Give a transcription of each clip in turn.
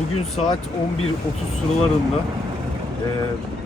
bugün saat 11.30 sıralarında e,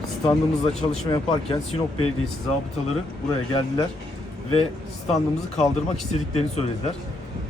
standımızda çalışma yaparken Sinop Belediyesi zabıtaları buraya geldiler ve standımızı kaldırmak istediklerini söylediler.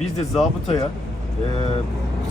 Biz de zabıtaya e,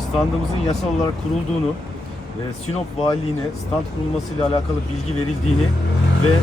standımızın yasal olarak kurulduğunu, Sinop Valiliğine stand kurulmasıyla alakalı bilgi verildiğini ve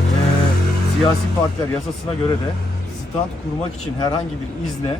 siyasi partiler yasasına göre de stand kurmak için herhangi bir izne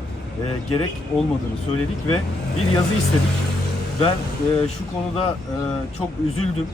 gerek olmadığını söyledik ve bir yazı istedik. Ben e, şu konuda e, çok üzüldüm.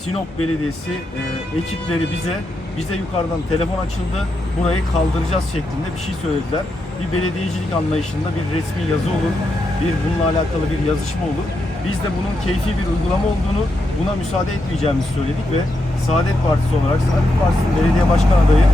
Sinop Belediyesi e, ekipleri bize bize yukarıdan telefon açıldı. Burayı kaldıracağız şeklinde bir şey söylediler. Bir belediyecilik anlayışında bir resmi yazı olur. Bir bununla alakalı bir yazışma olur. Biz de bunun keyfi bir uygulama olduğunu, buna müsaade etmeyeceğimizi söyledik ve Saadet Partisi olarak, Saadet Partisi'nin belediye başkan adayı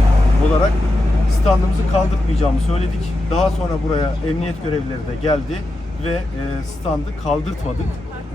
olarak standımızı kaldırtmayacağımı söyledik. Daha sonra buraya emniyet görevlileri de geldi ve e, standı kaldırtmadık.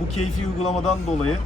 Bu keyfi uygulamadan dolayı e,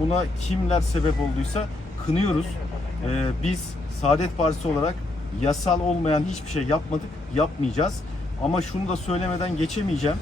buna kimler sebep olduysa kınıyoruz. E, biz Saadet Partisi olarak yasal olmayan hiçbir şey yapmadık, yapmayacağız. Ama şunu da söylemeden geçemeyeceğim.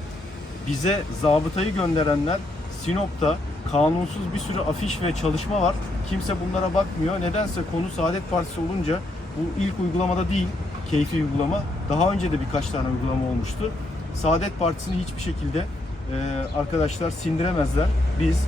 Bize zabıtayı gönderenler Sinop'ta kanunsuz bir sürü afiş ve çalışma var. Kimse bunlara bakmıyor. Nedense konu Saadet Partisi olunca bu ilk uygulamada değil, keyfi uygulama. Daha önce de birkaç tane uygulama olmuştu. Saadet Partisi'ni hiçbir şekilde e, arkadaşlar sindiremezler. Biz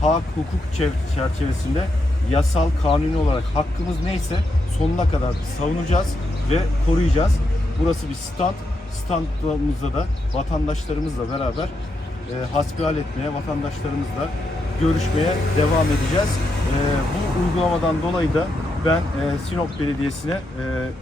hak, hukuk çer- çerçevesinde yasal, kanuni olarak hakkımız neyse sonuna kadar savunacağız ve koruyacağız. Burası bir stand. Standımızda da vatandaşlarımızla beraber e, hasbihal etmeye, vatandaşlarımızla görüşmeye devam edeceğiz. E, bu uygulamadan dolayı da ben e, Sinop Belediyesi'ne e,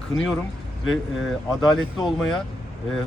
kınıyorum ve e, adaletli olmaya,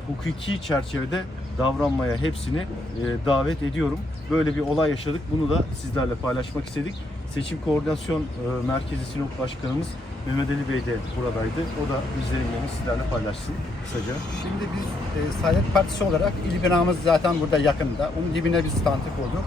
hukuki çerçevede davranmaya hepsini e, davet ediyorum. Böyle bir olay yaşadık. Bunu da sizlerle paylaşmak istedik. Seçim Koordinasyon e, Merkezi Sinop Başkanımız Mehmet Ali Bey de buradaydı. O da izlenimlerini sizlerle paylaşsın kısaca. Şimdi biz e, Saadet Partisi olarak il binamız zaten burada yakında. Onun dibine bir standı koyduk.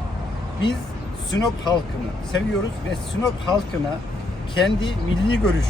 Biz Sinop halkını seviyoruz ve Sinop halkına kendi milli görüş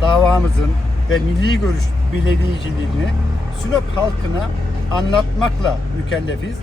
davamızın ve milli görüş belediyeciliğini Sinop halkına anlatmakla mükellefiz.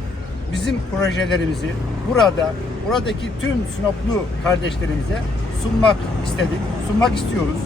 Bizim projelerimizi burada, buradaki tüm Sinoplu kardeşlerimize sunmak istedik, sunmak istiyoruz.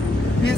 Biz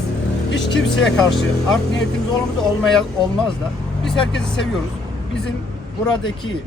hiç kimseye karşı art niyetimiz olmadı olmaya olmaz da biz herkesi seviyoruz. Bizim buradaki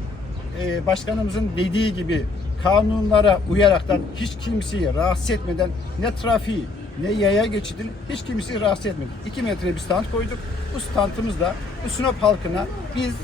e, başkanımızın dediği gibi kanunlara uyaraktan hiç kimseyi rahatsız etmeden ne trafiği ne yaya geçidini hiç kimseyi rahatsız etmedik. 2 metre bir stand koyduk. Bu standımızda bu Sinop halkına biz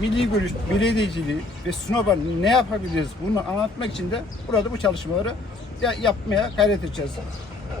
milli görüş, belediyeciliği ve Sinop'a ne yapabiliriz bunu anlatmak için de burada bu çalışmaları ya- yapmaya gayret edeceğiz.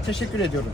Teşekkür ediyorum.